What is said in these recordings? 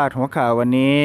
าดหัวข่าววันนี้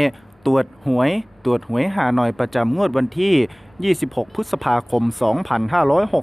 ตรวจหวย ตรวจหวยหาหน่อยประจำงวดวันที่ 26 พฤษภาคม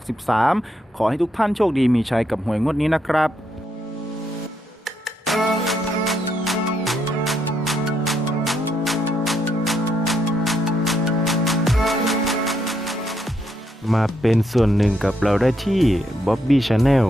2563 ขอให้ทุกท่านโชคดีมีชัยกับหวยงวดนี้นะครับมาเป็นส่วนหนึ่งกับเราได้ที่ Bobby Channel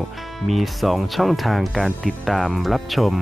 มี 2 ช่องทางการติดตามรับชม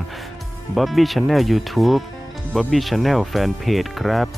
Bobby Channel YouTube Bobby Channel Fanpage ครับ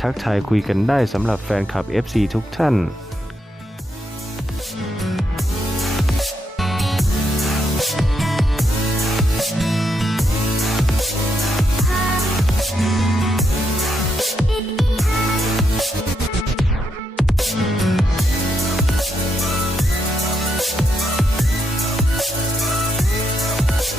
ทักทายคุยกันได้สำหรับแฟนคลับ FC ทุกท่าน